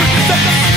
you